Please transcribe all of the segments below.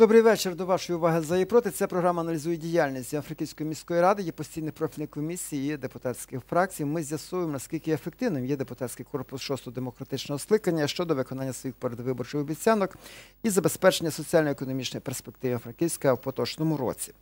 Добрий вечір. До вашої уваги за і проти. Ця програма аналізує діяльність Африківської міської ради, є постійні профільні комісії, є депутатських фракцій. Ми з'ясуємо, наскільки ефективним є депутатський корпус шостого демократичного скликання щодо виконання своїх передвиборчих обіцянок і забезпечення соціально-економічної перспективи Африківська в поточному році.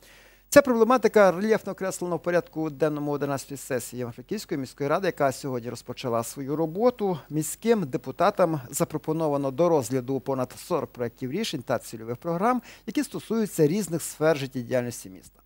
Ця проблематика рельєфно окреслена в порядку денному 11-ї сесії Євро-Франківської міської ради, яка сьогодні розпочала свою роботу. Міським депутатам запропоновано до розгляду понад 40 проєктів рішень та цільових програм, які стосуються різних сфер життєдіяльності міста.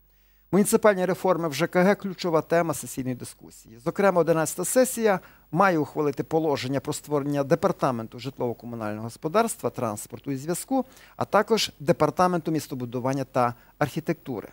Муніципальні реформи в ЖКГ ключова тема сесійної дискусії. Зокрема, 11-та сесія має ухвалити положення про створення департаменту житлово-комунального господарства, транспорту і зв'язку, а також департаменту містобудування та архітектури.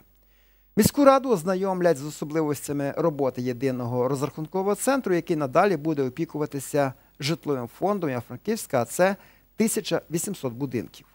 Міську раду ознайомлять з особливостями роботи єдиного розрахункового центру, який надалі буде опікуватися житловим фондом Івано-Франківська, а це 1800 будинків.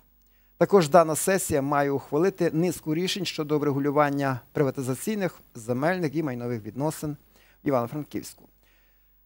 Також дана сесія має ухвалити низку рішень щодо врегулювання приватизаційних, земельних і майнових відносин в Івано-Франківську.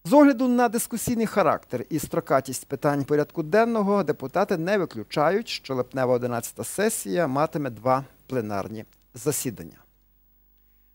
З огляду на дискусійний характер і строкатість питань порядку денного депутати не виключають, що липнева 11 сесія матиме два пленарні засідання.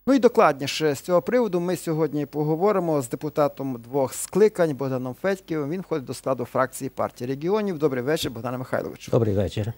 Ну і докладніше з цього приводу ми сьогодні поговоримо з депутатом двох скликань Богданом Федьківим. Він входить до складу фракції партії регіонів. Добрий вечір, Богдане Михайловичу. Добрий вечір.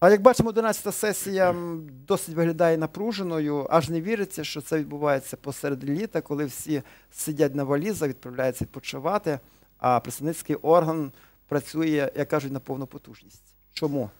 А як бачимо, 11-та сесія досить виглядає напруженою. Аж не віриться, що це відбувається посеред літа, коли всі сидять на валізах, відправляються відпочивати, а представницький орган працює, як кажуть, на повну потужність. Чому?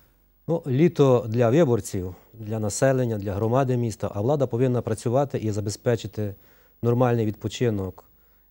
Ну, літо для виборців, для населення, для громади міста, а влада повинна працювати і забезпечити нормальний відпочинок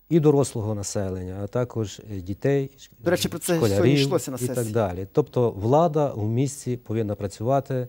і дорослого населення, а також е, дітей, До речі, про це школярів йшлося на і так далі. Тобто влада у місті повинна працювати,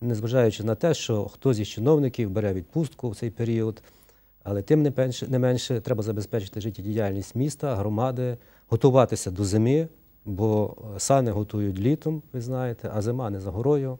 незважаючи на те, що хтось із чиновників бере відпустку в цей період, але тим не менше, не менше треба забезпечити життєдіяльність міста, громади, готуватися до зими, бо сани готують літом, ви знаєте, а зима не за горою,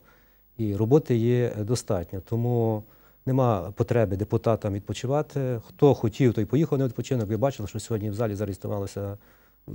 і роботи є достатньо. Тому нема потреби депутатам відпочивати. Хто хотів, той поїхав на відпочинок. Ви бачили, що сьогодні в залі зареєструвалося е,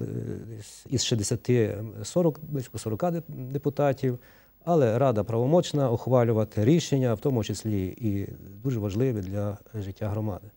із 60 40, близько 40 деп- депутатів. Але Рада правомочна ухвалювати рішення, в тому числі і дуже важливі для життя громади.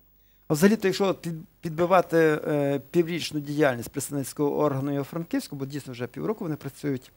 А взагалі-то, якщо підбивати е, піврічну діяльність представницького органу Євро-Франківського, бо дійсно вже півроку вони працюють.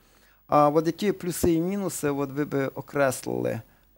А от які плюси і мінуси от ви би окреслили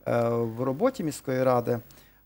е, в роботі міської ради?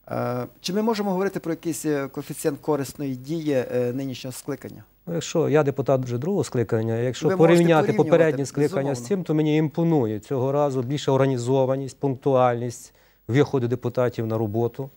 Е, чи ми можемо говорити про якийсь коефіцієнт корисної дії нинішнього скликання? Ну, якщо я депутат вже другого скликання, якщо Ви порівняти попередні скликання з цим, то мені імпонує цього разу більша організованість, пунктуальність виходу депутатів на роботу.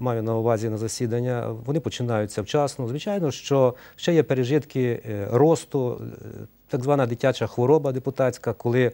Маю на увазі на засідання. Вони починаються вчасно. Звичайно, що ще є пережитки е, росту, е, так звана дитяча хвороба депутатська, коли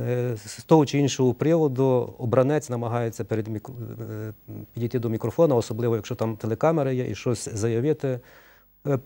е, з того чи іншого приводу обранець намагається перед мікро- підійти до мікрофона, особливо якщо там телекамера є, і щось заявити.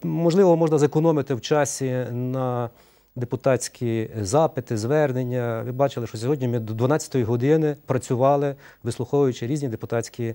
Можливо, можна зекономити в часі на депутатські запити, звернення. Ви бачили, що сьогодні ми до 12-ї години працювали, вислуховуючи різні депутатські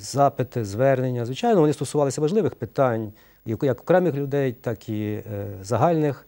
запити, звернення. Звичайно, вони стосувалися важливих питань, як окремих людей, так і е, загальних.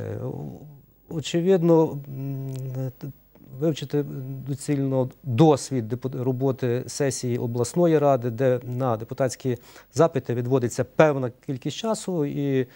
Е, Очевидно, вивчити доцільно досвід роботи сесії обласної ради, де на депутатські запити відводиться певна кількість часу, і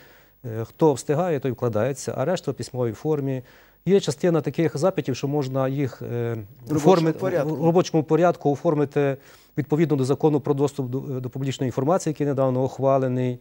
е, хто встигає, той вкладається, а решта в письмовій формі. Є частина таких запитів, що можна їх е, В робочому оформити- порядку. в робочому порядку оформити відповідно до закону про доступ до, до публічної інформації, який недавно ухвалений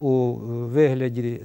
у е, вигляді е,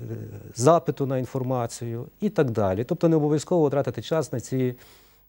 запиту на інформацію і так далі. Тобто не обов'язково тратити час на ці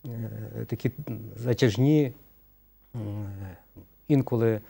е, такі затяжні, інколи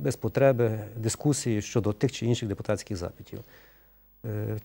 без потреби дискусії щодо тих чи інших депутатських запитів. Е,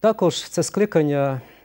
Також це скликання е,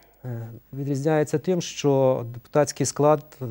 відрізняється тим, що депутатський склад е,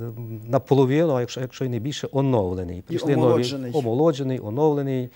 наполовину, а якщо, якщо й не більше, оновлений. Прийшли омолоджений. Нові, омолоджений, оновлений.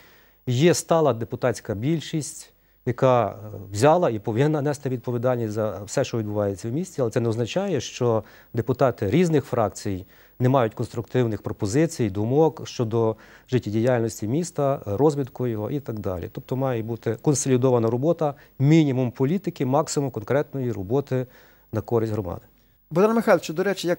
Є стала депутатська більшість, яка е, взяла і повинна нести відповідальність за все, що відбувається в місті, але це не означає, що депутати різних фракцій не мають конструктивних пропозицій, думок щодо життєдіяльності міста, розвитку його і так далі. Тобто має бути консолідована робота, мінімум політики, максимум конкретної роботи на користь громади. Богдан Михайлович, до речі, як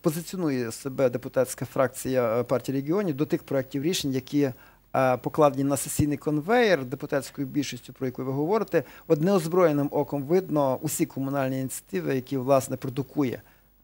позиціонує себе депутатська фракція е, партії регіонів до тих проєктів рішень, які е, покладені на сесійний конвейер депутатською більшістю, про яку ви говорите, от неозброєним оком видно усі комунальні ініціативи, які власне продукує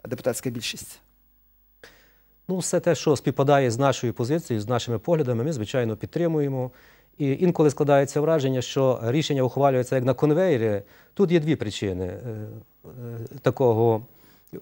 депутатська більшість. Ну, все те, що співпадає з нашою позицією, з нашими поглядами, ми, звичайно, підтримуємо. І інколи складається враження, що рішення ухвалюється як на конвейері. Тут є дві причини е, е, такого, е,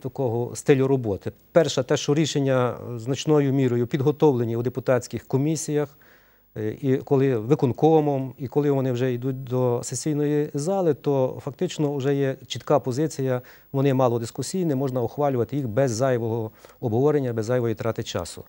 такого стилю роботи. Перша, те, що рішення значною мірою підготовлені у депутатських комісіях, І коли виконкомом, і коли вони вже йдуть до сесійної зали, то фактично вже є чітка позиція, вони мало дискусійні, можна ухвалювати їх без зайвого обговорення, без зайвої трати часу.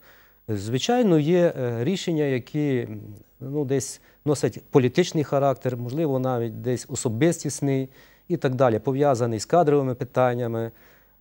Звичайно, є е, рішення, які ну, десь носять політичний характер, можливо, навіть десь особистісний і так далі, пов'язаний з кадровими питаннями.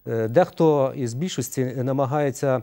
Е, Дехто із більшості намагається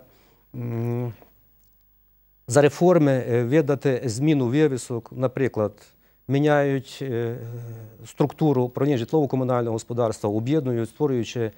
за реформи е, видати зміну вивісок, наприклад, міняють структуру управління житлово-комунального господарства, об'єднують, створюючи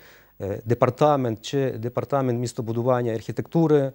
департамент чи департамент містобудування архітектури.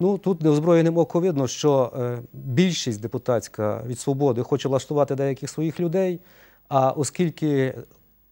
Ну тут неозброєним око видно, що е, більшість депутатська від свободи хоче влаштувати деяких своїх людей. А оскільки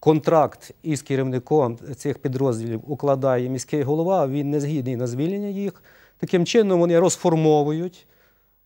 контракт із керівником цих підрозділів укладає міський голова, він не згідний на звільнення їх. Таким чином вони розформовують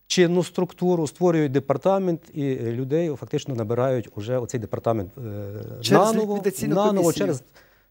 чинну структуру, створюють департамент, і людей фактично набирають уже оцей департамент е, Через наново, наново через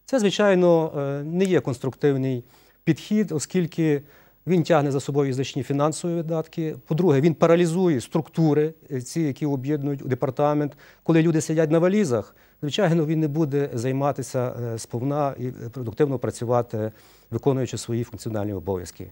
це, звичайно, е, не є конструктивний підхід, оскільки він тягне за собою значні фінансові видатки. По-друге, він паралізує структури, е, ці, які об'єднують департамент. Коли люди сидять на валізах, звичайно, він не буде займатися е, сповна і продуктивно працювати, виконуючи свої функціональні обов'язки.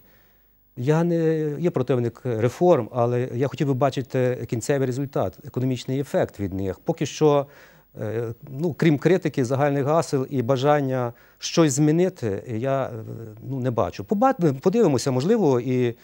Я не є противник реформ, але я хотів би бачити кінцевий результат, економічний ефект від них. Поки що, е, ну, крім критики, загальних гасел і бажання щось змінити, я е, ну, не бачу. Подивимося, можливо, і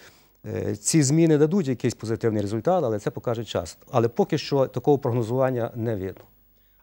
е, ці зміни дадуть якийсь позитивний результат, але це покаже час. Але поки що такого прогнозування не видно.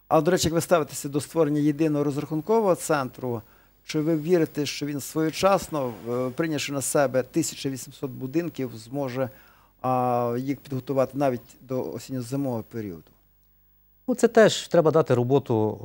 А до речі, як ви ставитеся до створення єдиного розрахункового центру, чи ви вірите, що він своєчасно, е, прийнявши на себе 1800 будинків, зможе їх підготувати навіть до осінньо-зимового періоду? Ну, це теж треба дати роботу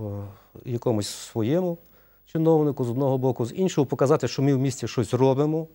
е, якомусь своєму чиновнику з одного боку, з іншого показати, що ми в місті щось робимо,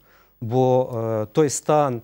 бо е, той стан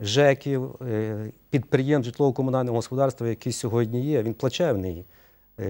ЖЕКів, е, підприємств житлово-комунального господарства, який сьогодні є, він плачевний.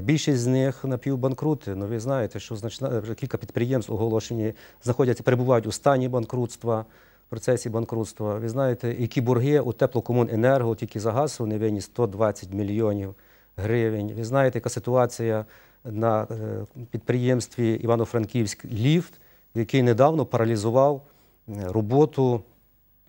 Більшість з них напівбанкрути. Ну, ви знаєте, що значна кілька підприємств оголошені знаходяться, перебувають у стані банкрутства, в процесі банкрутства. Ви знаєте, які борги у теплокомуненерго тільки за газ вони винні 120 мільйонів гривень. Ви знаєте, яка ситуація на е, підприємстві Івано-Франківськ Ліфт, який недавно паралізував е, роботу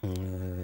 е,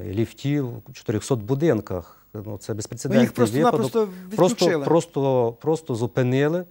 ліфтів у 400 будинках. Ну, це безпрецедентний їх випадок. Просто, просто, просто зупинили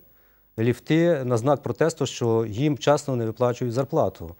ліфти на знак протесту, що їм вчасно не виплачують зарплату.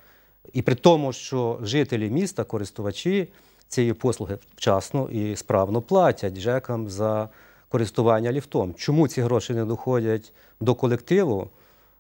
І при тому, що жителі міста, користувачі цієї послуги вчасно і справно платять ЖЕКам за користування ліфтом. Чому ці гроші не доходять до колективу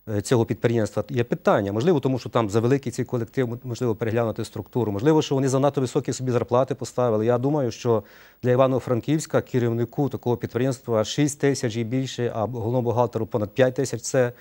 е, цього підприємства? Є питання. Можливо, тому що там завеликий цей колектив, можливо, переглянути структуру. Можливо, що вони занадто високі собі зарплати поставили. Я думаю, що для Івано-Франківська керівнику такого підприємства 6 тисяч і більше, а головному бухгалтеру понад 5 тисяч це.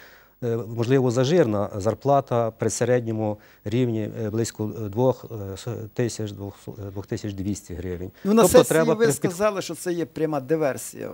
Е, Можливо, зажирна зарплата при середньому рівні е, близько 2200 гривень. Ну, на Тобто сесії треба ви сказали, що це є пряма диверсія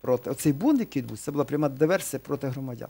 проти оцей бунт, який відбувся, це була пряма диверсія проти громадян.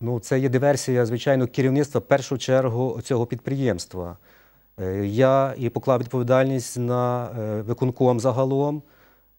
Ну, це є диверсія, звичайно, керівництва в першу чергу цього підприємства. Е, Я і поклав відповідальність на е, виконком загалом.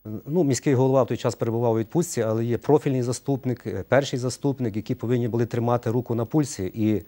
Ну, міський голова в той час перебував у відпустці, але є профільний заступник, е, перший заступник, які повинні були тримати руку на пульсі і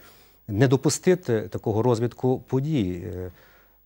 не допустити такого розвитку подій. Е,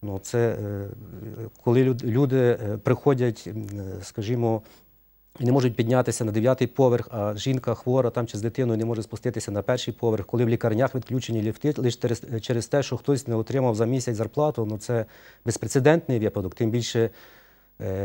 Ну, це е, коли люди приходять, скажімо, не можуть піднятися на дев'ятий поверх, а жінка хвора там чи з дитиною не може спуститися на перший поверх, коли в лікарнях відключені ліфти лише через, те, що хтось не отримав за місяць зарплату, ну це безпрецедентний випадок. Тим більше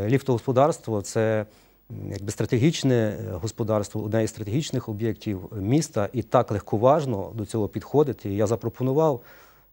ліфтогосподарство це якби стратегічне е, господарство, одне із стратегічних об'єктів міста, і так легковажно до цього підходити. Я запропонував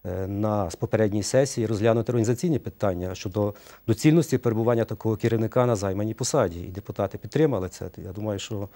е, на попередній сесії розглянути організаційні питання щодо доцільності перебування такого керівника на займаній посаді. І депутати підтримали це. Я думаю, що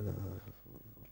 е,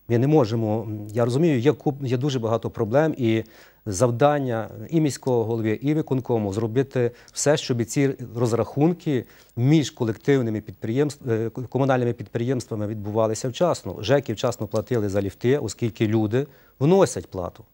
ми не можемо. Я розумію, є, є дуже багато проблем, і завдання і міського голови, і виконкому зробити все, щоб ці розрахунки між колективними підприємствами, комунальними підприємствами відбувалися вчасно. ЖЕКи вчасно платили за ліфти, оскільки люди вносять плату.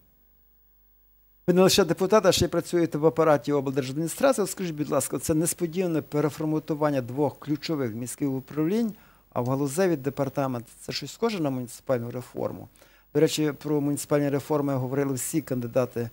Ви не лише депутат, а ще й працюєте в апараті облдержадміністрації. Скажіть, будь ласка, це несподіване переформатування двох ключових міських управлінь, а в галузеві департамент це щось схоже на муніципальну реформу. До речі, про муніципальні реформи говорили всі кандидати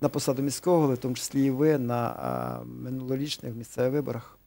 на посаду міського голови, в тому числі і ви на минулорічних місцевих виборах.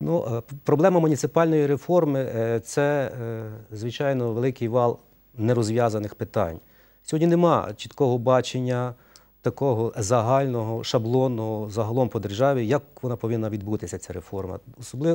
Ну, е, проблема муніципальної реформи е, це, е, звичайно, великий вал нерозв'язаних питань. Сьогодні нема чіткого бачення такого загального, шаблонного загалом по державі, як вона повинна відбутися, ця реформа.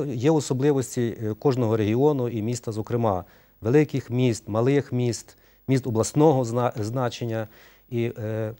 Є особливості кожного регіону і міста, зокрема, великих міст, малих міст, міст обласного значення. І е,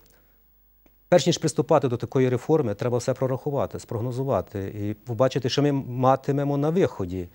Перш ніж приступати до такої реформи, треба все прорахувати, спрогнозувати і побачити, що ми матимемо на виході.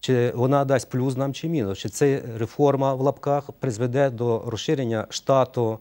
Чи вона дасть плюс нам чи мінус, чи ця реформа в лапках призведе до розширення штату,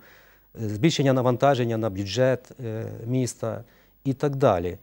е, збільшення навантаження на бюджет е, міста і так далі.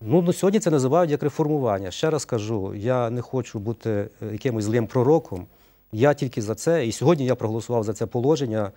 Ну, ну, сьогодні це називають як реформування. Ще раз кажу, я не хочу бути е, якимось злим пророком. Я тільки за це. І сьогодні я проголосував за це положення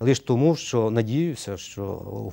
лише тому, що надіюся, що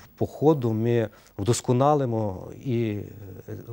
в походу ми вдосконалимо і е,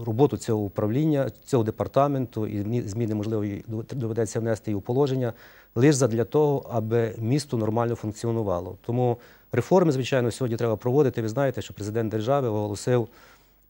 роботу цього управління, цього департаменту, і зміни, можливо, доведеться внести і у положення, лише для того, аби місто нормально функціонувало. Тому реформи, звичайно, сьогодні треба проводити. Ви знаєте, що президент держави оголосив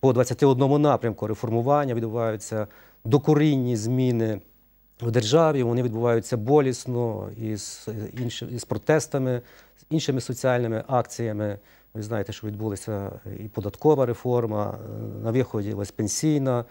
по 21 напрямку реформування відбуваються докорінні зміни в державі. Вони відбуваються болісно із, інші, із протестами, з іншими соціальними акціями. Ви знаєте, що відбулася і податкова реформа, на виході ось пенсійна.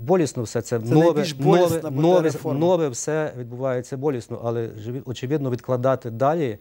Болісно все це, Це нове, нове, нове, нове все відбувається болісно, але очевидно відкладати далі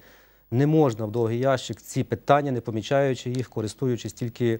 не можна в довгий ящик ці питання, не помічаючи їх, користуючись тільки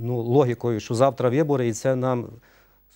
ну, логікою, що завтра вибори, і це нам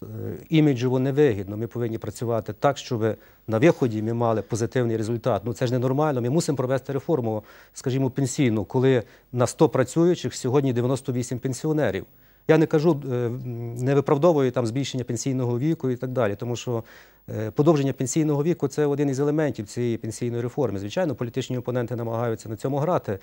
е, іміджово невигідно. Ми повинні працювати так, щоб на виході ми мали позитивний результат. Ну це ж ненормально. Ми мусимо провести реформу, скажімо, пенсійну, коли на 100 працюючих сьогодні 98 пенсіонерів. Я не кажу, е, не виправдовую там збільшення пенсійного віку і так далі, тому що е, подовження пенсійного віку це один із елементів цієї пенсійної реформи. Звичайно, політичні опоненти намагаються на цьому грати,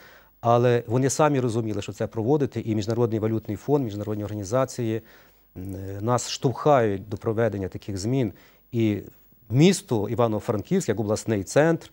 але вони самі розуміли, що це проводити, і Міжнародний валютний фонд, міжнародні організації нас штовхають до проведення таких змін. І місто Івано-Франківськ, як обласний центр,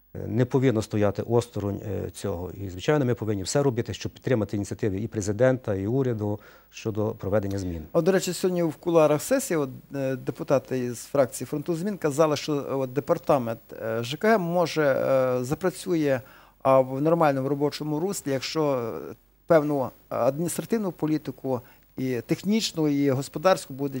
е, не повинно стояти осторонь е, цього. І, звичайно, ми повинні все робити, щоб підтримати ініціативи і президента, і уряду щодо проведення змін. От, до речі, сьогодні в куларах сесії от, е, депутати із фракції фронту змін казали, що е, от, департамент е, ЖКГ може е, запрацює в нормальному робочому руслі, якщо е, певну адміністративну політику і технічну, і господарську буде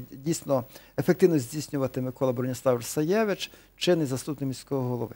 дійсно ефективно здійснювати Микола Броніславович Саєвич, чинний заступник міського голови,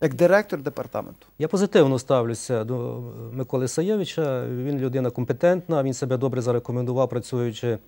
як директор департаменту. Я позитивно ставлюся до Миколи Саєвича. Він людина компетентна, він себе добре зарекомендував, працюючи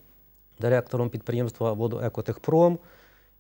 директором підприємства «Водоекотехпром»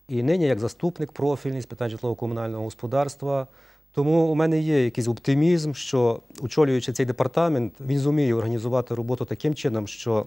і нині як заступник профільний з питань житлово-комунального господарства. Тому у мене є якийсь оптимізм, що очолюючи цей департамент, він зуміє організувати роботу таким чином, що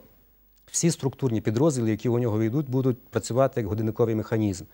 всі структурні підрозділи, які у нього йдуть, будуть працювати як годинниковий механізм.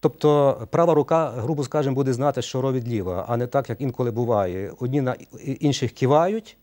Тобто права рука, грубо скажемо, буде знати, що робить ліва, а не так, як інколи буває. Одні на інших кивають,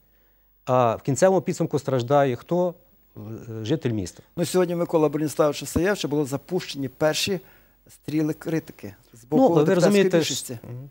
а в кінцевому підсумку страждає хто? Е, Житель міста. Ну, сьогодні Микола Броніславовича Саєвича було запущені перші стріли критики з боку Ну, ви розумієте, більшості. мгм.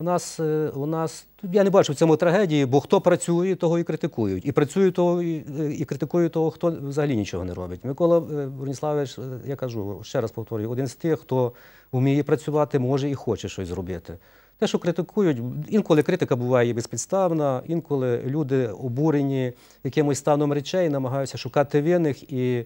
У нас, е, у нас я не бачу в цьому трагедії, бо хто працює, того і критикують. І працює того, і, е, і критикує того, хто взагалі нічого не робить. Микола е, Броніславович, я кажу, ще раз повторюю, один з тих, хто вміє працювати, може і хоче щось зробити. Те, що критикують, інколи критика буває безпідставна, інколи люди обурені якимось станом речей, намагаються шукати винних і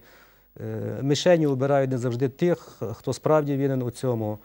мишеню обирають не завжди тих, хто справді винен у цьому.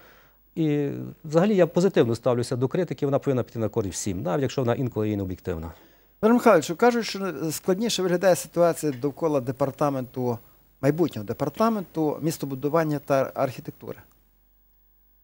І взагалі я позитивно ставлюся до критики, вона повинна піти на користь всім, навіть якщо вона інколи і не об'єктивна. Пане Михайловичу, кажуть, що складніше виглядає ситуація довкола департаменту, майбутнього департаменту містобудування та архітектури.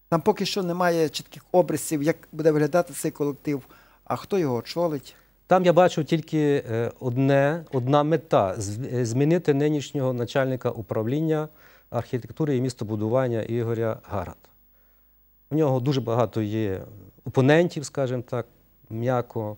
Там поки що немає чітких обрисів, як буде виглядати цей колектив, а хто його очолить. Там я бачу тільки е, одне, одна мета е, змінити нинішнього начальника управління архітектури і містобудування Ігоря Гарат. У нього дуже багато є опонентів, скажімо так, м'яко,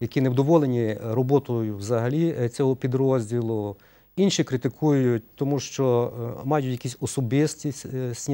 які невдоволені роботою взагалі е, цього підрозділу. Інші критикують, тому що е, мають якісь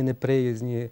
неприязні е,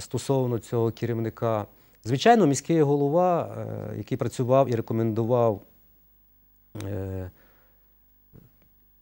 стосовно цього керівника. Звичайно, міський голова, який працював і рекомендував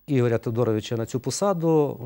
Ігоря Тодоровича на цю посаду,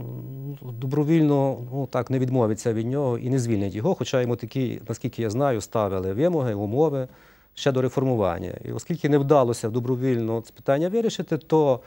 добровільно ну, так, не відмовиться від нього і не звільнять його, хоча йому такі, наскільки я знаю, ставили вимоги, умови ще до реформування. І оскільки не вдалося добровільно це питання вирішити, то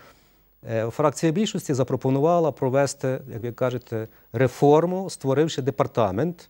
е, фракція більшості запропонувала провести, як ви кажете, реформу, створивши департамент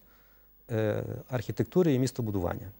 е, архітектури і містобудування.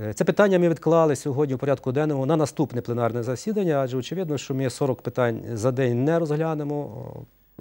Е, Це питання ми відклали сьогодні у порядку денному на наступне пленарне засідання, адже очевидно, що ми 40 питань за день не розглянемо.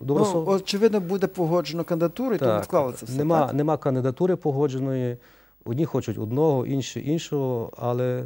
Ну, очевидно, буде погоджено кандидатуру, і тому відклали це все. Нема, так? нема кандидатури погодженої. Одні хочуть одного, інші іншого. Але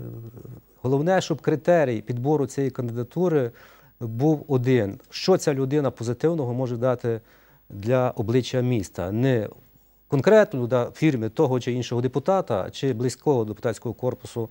головне, щоб критерій підбору цієї кандидатури був один. Що ця людина позитивного може дати для обличчя міста? Не конкретно для фірми того чи іншого депутата, чи близького депутатського корпусу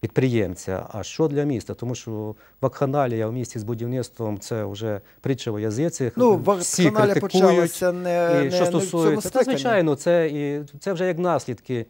підприємця, а що для міста? Тому що вакханалія в місті з будівництвом це вже притча в язиці. Ну, Всі вакханалія критикують. почалася не, І не, що не в цьому стосується, та звичайно, це і це вже як наслідки.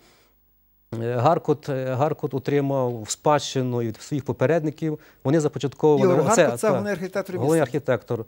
Е, Гаркот, е, Гаркот отримав в спадщину від своїх попередників. Вони започатковували Ігор Оце, Гарко, це головний архітектор головний архітектор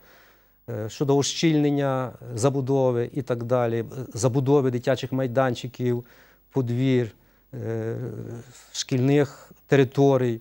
щодо ущільнення забудови і так далі, е, забудови дитячих майданчиків, подвір, е, шкільних територій.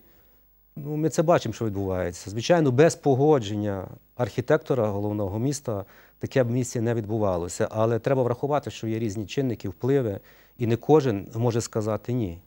Ну, ми це бачимо, що відбувається. Звичайно, без погодження архітектора головного міста таке б в місті не відбувалося. Але треба врахувати, що є різні чинники, впливи, і не кожен може сказати ні.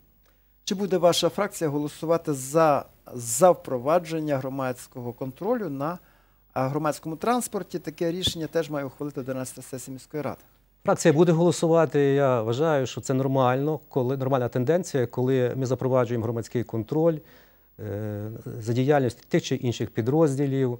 Чи буде ваша фракція голосувати за, за впровадження громадського контролю на громадському транспорті? Таке рішення теж має ухвалити 11-та сесія міської ради. Фракція буде голосувати. Я вважаю, що це нормально, коли нормальна тенденція, коли ми запроваджуємо громадський контроль е, за діяльністю тих чи інших підрозділів,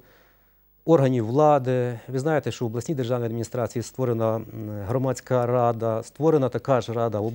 органів влади. Ви знаєте, що в обласній державній адміністрації створена громадська рада, створена така ж рада в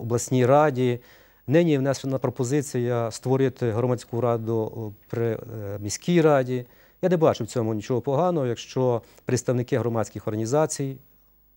обласній раді. Нині внесена пропозиція створити громадську раду при е, міській раді. Я не бачу в цьому нічого поганого, якщо представники громадських організацій,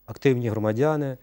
активні громадяни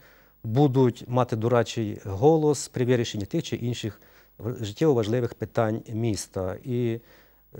будуть мати дорадчий голос при вирішенні тих чи інших життєво важливих питань міста. І е,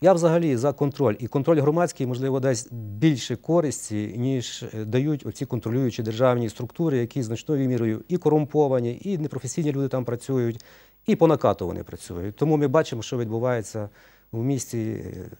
я взагалі за контроль. І контроль громадський, можливо, дасть більше користі, ніж е, дають оці контролюючі державні структури, які значною мірою і корумповані, і непрофесійні люди там працюють, і по накату вони працюють. Тому ми бачимо, що відбувається в місті е,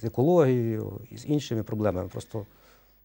з екологією і з іншими проблемами. Просто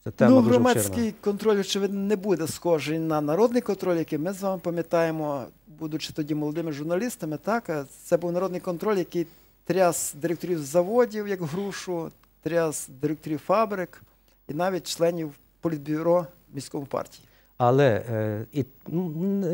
це тема ну, дуже громадський обширна. контроль, очевидно, не буде схожий на народний контроль, який ми з вами пам'ятаємо, будучи тоді молодими журналістами. Так, це був народний контроль, який тряс директорів заводів, як грушу, тряс директорів фабрик і навіть членів політбюро міської партії. Але е, і, ну,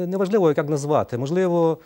неважливо, як назвати. Можливо,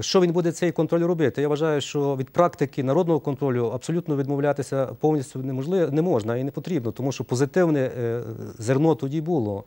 що він буде цей контроль робити. Я вважаю, що від практики народного контролю абсолютно відмовлятися повністю неможливо, не можна і не потрібно, тому що позитивне е, зерно тоді було.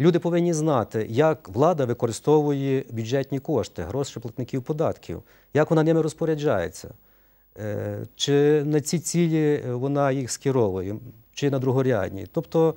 Люди повинні знати, як влада використовує бюджетні кошти, гроші платників податків, як вона ними розпоряджається. Е, Чи на ці цілі вона їх скеровує, чи на другорядні. Тобто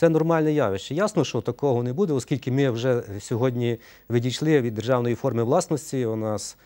це нормальне явище. Ясно, що такого не буде, оскільки ми вже сьогодні відійшли від державної форми власності. У нас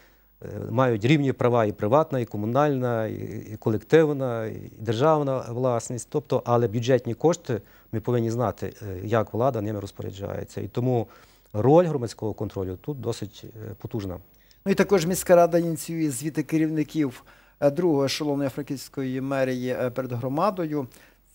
е, мають рівні права і приватна, і комунальна, і колективна, і державна власність. Тобто, але бюджетні кошти ми повинні знати, е, як влада ними розпоряджається. І тому роль громадського контролю тут досить е, потужна. Ну і також міська рада ініціює звіти керівників другого ешелону Франківської мерії перед громадою.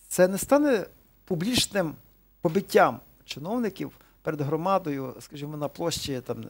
це не стане публічним побиттям чиновників перед громадою, скажімо, на площі, там,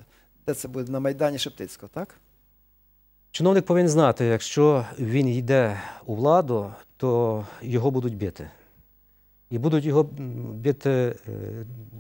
де це буде на Майдані Шептицького, так? Чиновник повинен знати, якщо він йде у владу, то його будуть бити. І будуть його бити е,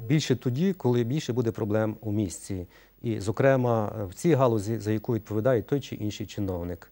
більше тоді, коли більше буде проблем у місті. І, зокрема, в цій галузі, за яку відповідає той чи інший чиновник.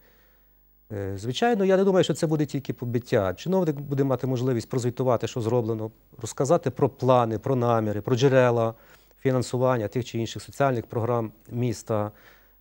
Е, Звичайно, я не думаю, що це буде тільки побиття. Чиновник буде мати можливість прозвітувати, що зроблено, розказати про плани, про наміри, про джерела фінансування тих чи інших соціальних програм міста.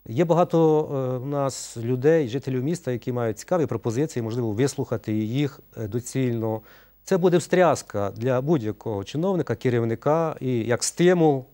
Є багато е, в нас людей, жителів міста, які мають цікаві пропозиції, можливо, вислухати їх е, доцільно. Це буде встряска для будь-якого чиновника, керівника і як стимул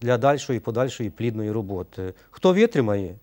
для дальшої подальшої плідної роботи. Хто витримає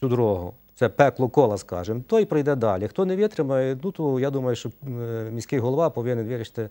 цю дорогу, це пекло кола, скажімо, той пройде далі. Хто не витримає, ну то я думаю, що е, міський голова повинен вирішити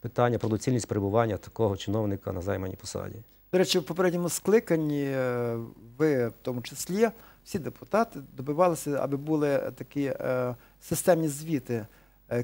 питання про доцільність перебування такого чиновника на займаній посаді. До речі, в попередньому скликанні е, ви, в тому числі, всі депутати добивалися, аби були такі е, системні звіти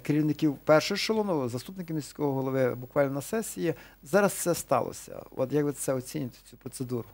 керівників першого ешелону, заступників міського голови буквально на сесії. Зараз це сталося. От як ви це оцінюєте, цю процедуру?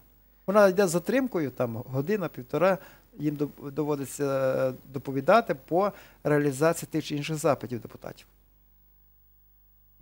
Вона йде з затримкою, там година, півтора. Їм доводиться доповідати по реалізації тих чи інших запитів депутатів.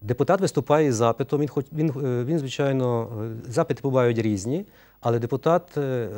Депутат виступає із запитом. Він, він, е, він, звичайно, е, запити бувають різні, але депутат е,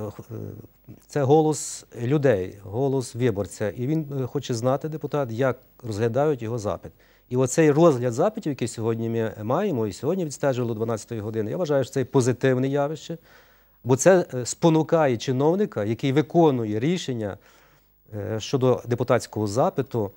це голос людей, голос виборця. І він хоче знати, депутат, як розглядають його запит. І оцей розгляд запитів, який сьогодні ми маємо, і сьогодні відстежували до 12-ї години, я вважаю, що це позитивне явище, бо це е, спонукає чиновника, який виконує рішення е, щодо депутатського запиту,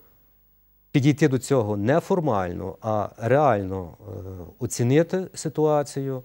підійти до цього не формально, а реально е, оцінити ситуацію,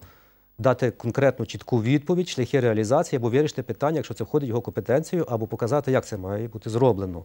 дати конкретну чітку відповідь, шляхи реалізації або вирішити питання, якщо це входить в його компетенцію, або показати, як це має бути зроблено.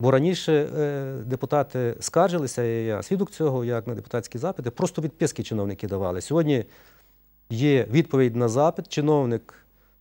Бо раніше депутати скаржилися, і я свідок цього, як на депутатські запити, просто відписки чиновники давали. Сьогодні є відповідь на запит, чиновник,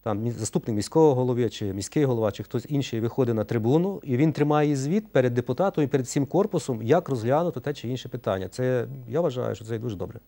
там заступник міського голови, чи міський голова, чи хтось інший виходить на трибуну, і він тримає звіт перед депутатом і перед всім корпусом, як розглянути те чи інше питання. Це я вважаю, що це дуже добре.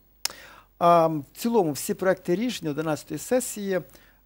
А в цілому всі проекти рішення 11-ї сесії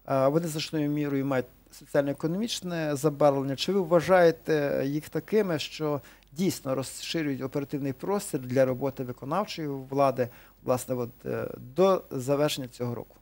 вони значною мірою мають соціально-економічне забарвлення. Чи ви вважаєте їх такими, що дійсно розширюють оперативний простір для роботи виконавчої влади власне от, е, до завершення цього року?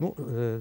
Ну, е,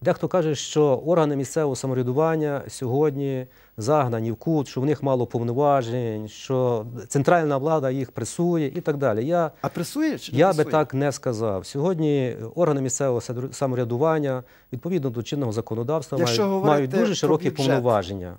дехто каже, що органи місцевого самоврядування сьогодні загнані в кут, що в них мало повноважень, що центральна влада їх пресує і так далі. Я А пресує чи не Я би так не сказав. Сьогодні органи місцевого самоврядування, відповідно до чинного законодавства, Якщо мають, мають дуже широкі бюджет. повноваження,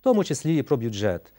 в тому числі і про бюджет.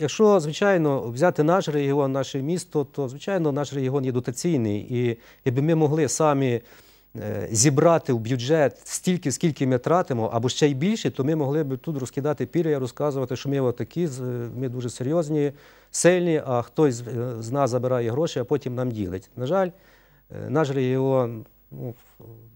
Якщо, звичайно, взяти наш регіон, наше місто, то, звичайно, наш регіон є дотаційний. І якби ми могли самі е, зібрати в бюджет стільки, скільки ми тратимо, або ще й більше, то ми могли б тут розкидати пір'я, розказувати, що ми отакі, ми дуже серйозні, сильні, а хтось з- нас забирає гроші, а потім нам ділить. На жаль, е, наш регіон ну,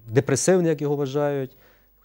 депресивний, як його вважають.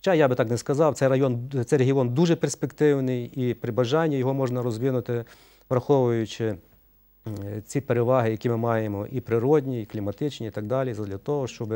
Хоча я би так не сказав, цей район, цей регіон дуже перспективний, і при бажанні його можна розвинути, враховуючи е, ці переваги, які ми маємо, і природні, і кліматичні, і так далі, для того, щоб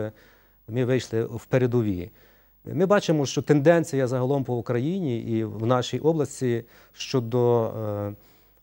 ми вийшли в передові. Ми бачимо, що тенденція загалом по Україні і в нашій області щодо е,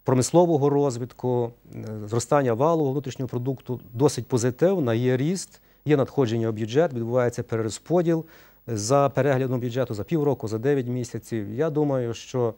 промислового розвитку, е, зростання валового внутрішнього продукту досить позитивна. Є ріст, є надходження у бюджет, відбувається перерозподіл за переглядом бюджету за півроку, за 9 місяців. Я думаю, що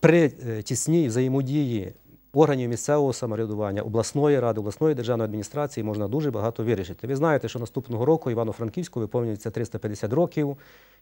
при е, тісній взаємодії органів місцевого самоврядування, обласної ради, обласної державної адміністрації можна дуже багато вирішити. Ви знаєте, що наступного року Івано-Франківську виповнюється 350 років,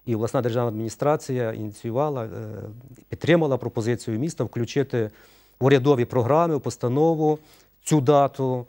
і обласна державна адміністрація ініціювала, е, підтримала пропозицію міста включити в урядові програми, в постанову цю дату.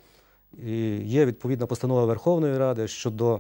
І є відповідна постанова Верховної Ради щодо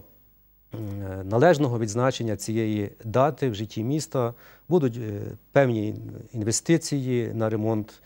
належного відзначення цієї дати в житті міста. Будуть е, певні інвестиції на ремонт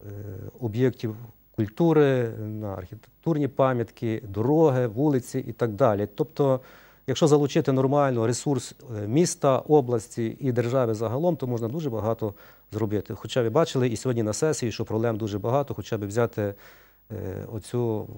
е, об'єктів культури, на архітектурні пам'ятки, дороги, вулиці і так далі. Тобто, якщо залучити нормально ресурс е, міста, області і держави загалом, то можна дуже багато зробити. Хоча ви бачили і сьогодні на сесії, що проблем дуже багато, хоча б взяти оцю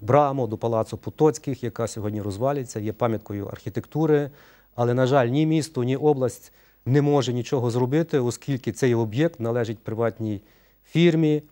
браму до палацу Потоцьких, яка сьогодні розвалюється, є пам'яткою архітектури. Але, на жаль, ні місто, ні область не може нічого зробити, оскільки цей об'єкт належить приватній фірмі,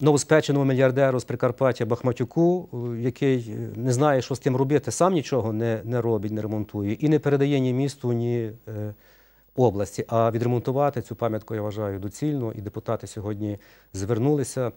новоспеченому мільярдеру з Прикарпаття Бахматюку, е, який е, не знає, що з тим робити, сам нічого не, не робить, не ремонтує і не передає ні місту, ні е, області. А відремонтувати цю пам'ятку я вважаю доцільно, і депутати сьогодні звернулися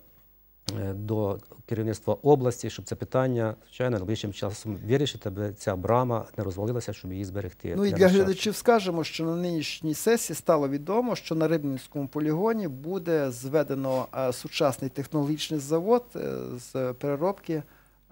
е, до керівництва області, щоб це питання, звичайно, найближчим часом вирішити, аби ця брама не розвалилася, щоб її зберегти. Ну і для глядачів скажемо, що на нинішній сесії стало відомо, що на Рибненському полігоні буде зведено е, сучасний технологічний завод е, з переробки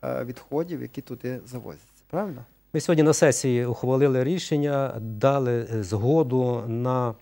відходів, які туди завозяться. Правильно? Ми сьогодні на сесії ухвалили рішення, дали е, згоду на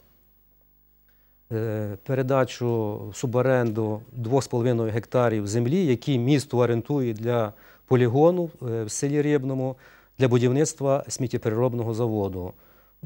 е, передачу в суборенду 2,5 гектарів землі, які місто орієнтує для полігону е, в селі Рибному для будівництва сміттєпереробного заводу.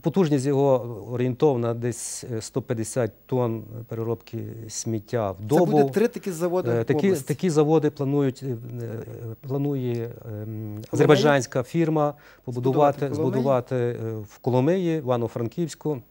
Потужність його орієнтовна десь е, 150 тонн переробки сміття в добу. Це буде три такі заводи. Е, в Такі, області. такі заводи планують, е, е, планує ем, азербайджанська фірма побудувати, Збудувати в збудувати е, в Коломиї, в Івано-Франківську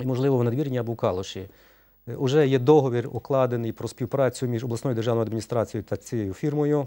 і, можливо, в Надвірні або в Калуші. Е, Уже є договір укладений про співпрацю між обласною державною адміністрацією та цією фірмою.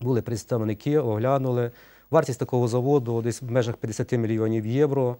Були представники, оглянули. Вартість такого заводу десь в межах 50 мільйонів євро.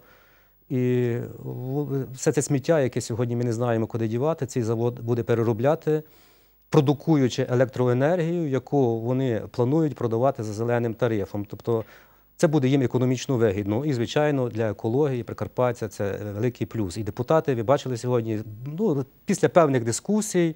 І все це сміття, яке сьогодні ми не знаємо, куди дівати, цей завод буде переробляти, продукуючи електроенергію, яку вони планують продавати за зеленим тарифом. Тобто це буде їм економічно вигідно. І, звичайно, для екології Прикарпаття це великий плюс. І депутати, ви бачили сьогодні, ну, після певних дискусій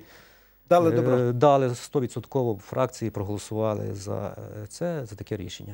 Дали е, добро. дали 100% фракції, проголосували за е, це, за таке рішення.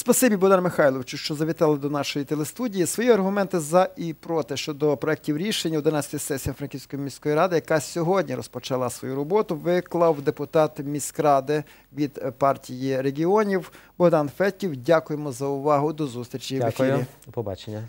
Спасибі, Богдан Михайловичу, що завітали до нашої телестудії. Свої аргументи за і проти щодо проєктів рішення 11 сесії Франківської міської ради, яка сьогодні розпочала свою роботу, виклав депутат міськради від партії регіонів Богдан Фетів. Дякуємо за увагу. До зустрічі в ефірі. До побачення.